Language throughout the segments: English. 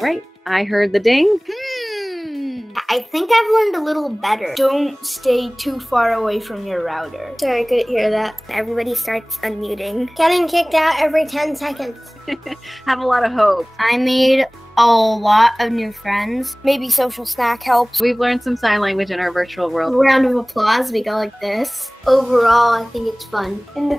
All right, I heard the ding. Hmm. I think I've learned a little better. Don't stay too far away from your router. Sorry, I couldn't hear that. Everybody starts unmuting. Getting kicked out every 10 seconds. Have a lot of hope. I made a lot of new friends. Maybe social snack helps. We've learned some sign language in our virtual world. Round of applause. We go like this. Overall, I think it's fun. In the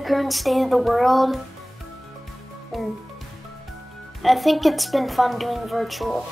current state of the world, hmm, I think it's been fun doing virtual.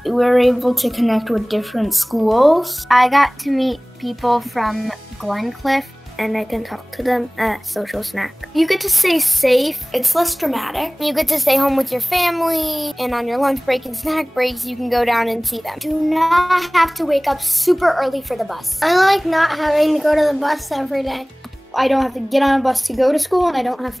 We're able to connect with different schools. I got to meet people from Glencliff and I can talk to them at social snack. You get to stay safe. It's less dramatic. You get to stay home with your family, and on your lunch break and snack breaks, you can go down and see them. Do not have to wake up super early for the bus. I like not having to go to the bus every day. I don't have to get on a bus to go to school, and I don't have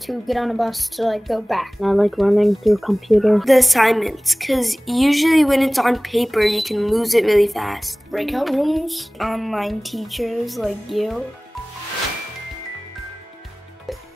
to get on a bus to like go back. I like running through computer. The assignments, because usually when it's on paper, you can lose it really fast. Breakout rooms, online teachers like you.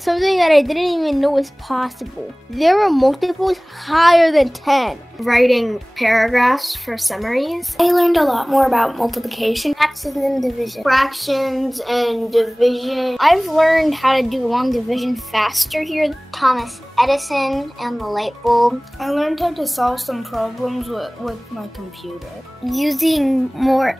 Something that I didn't even know was possible. There were multiples higher than 10. Writing paragraphs for summaries. I learned a lot more about multiplication, fractions and division. Fractions and division. I've learned how to do long division faster here. Thomas Edison and the light bulb. I learned how to solve some problems with, with my computer. Using more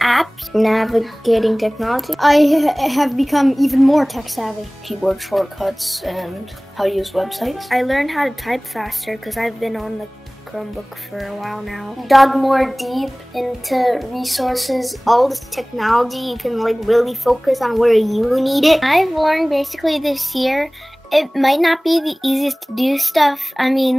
apps, navigating technology. I ha- have become even more tech savvy. Keyboard shortcuts and how to use websites. I learned how to type faster because I've been on the Chromebook for a while now. Dug more deep into resources. All this technology, you can like really focus on where you need it. I've learned basically this year it might not be the easiest to do stuff. I mean,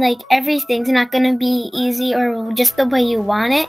like everything's not going to be easy or just the way you want it,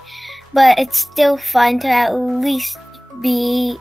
but it's still fun to at least be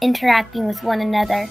interacting with one another.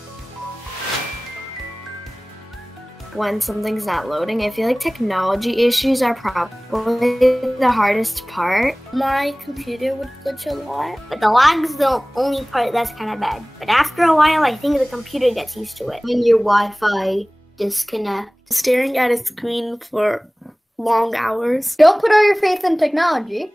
When something's not loading, I feel like technology issues are probably the hardest part. My computer would glitch a lot. But the lag's the only part that's kind of bad. But after a while, I think the computer gets used to it. When your Wi Fi disconnect. Staring at a screen for long hours. Don't put all your faith in technology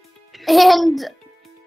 and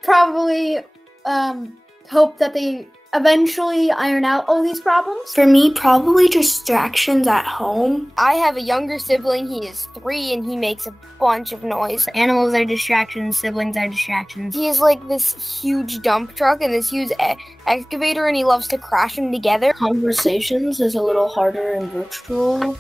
probably um, hope that they eventually iron out all these problems. For me, probably distractions at home. I have a younger sibling. He is three and he makes a bunch of noise. Animals are distractions, siblings are distractions. He has like this huge dump truck and this huge e- excavator and he loves to crash them together. Conversations is a little harder in virtual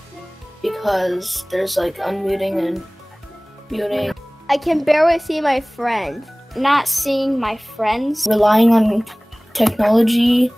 because there's like unmuting and muting. I can barely see my friend. Not seeing my friends. Relying on technology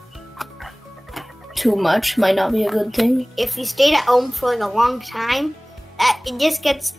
too much might not be a good thing. If you stayed at home for like a long time, that it just gets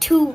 too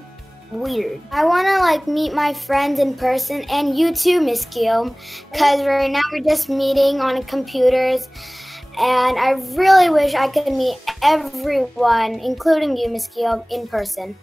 weird. I want to like meet my friends in person and you too, Miss Guillaume, because right now we're just meeting on computers. And I really wish I could meet everyone, including you, Miss Guillaume, in person.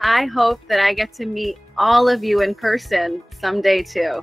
I hope that I get to meet all of you in person someday too.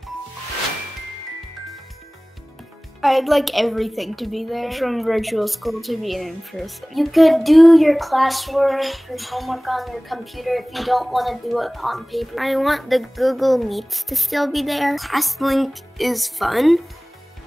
I'd like everything to be there from virtual school to being in person. You could do your classwork, your homework on your computer if you don't want to do it on paper. I want the Google Meets to still be there. ClassLink is fun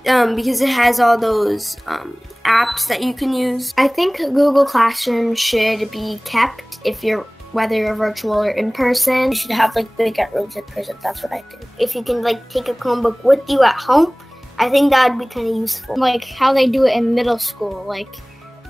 um, because it has all those um, apps that you can use. I think Google Classroom should be kept if you're whether you're virtual or in person. You should have like breakout rooms in person. That's what I think. If you can like take a Chromebook with you at home, I think that would be kind of useful. Like how they do it in middle school. Like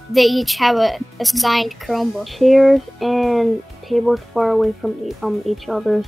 they each have a assigned Chromebook. Chairs and tables far away from e- um, each other.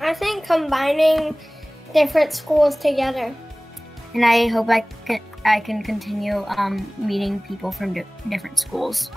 I think combining different schools together. And I hope I can, I can continue um, meeting people from di- different schools.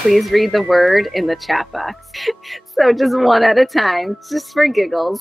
Please read the word in the chat box. so just one at a time, just for giggles.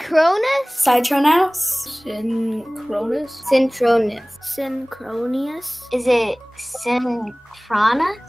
Synchronous? Cytronaus? Synchronous? Synchronous. Synchronous. Is it synchronous?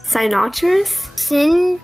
Cynoturus? Synchronous?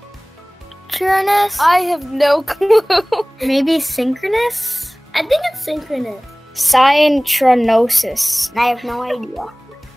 I have no clue. Maybe synchronous? I think it's synchronous. Cyantronosis. I have no idea.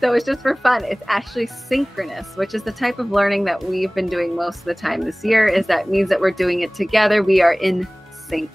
So it's just for fun. It's actually synchronous, which is the type of learning that we've been doing most of the time this year. Is that means that we're doing it together. We are in sync.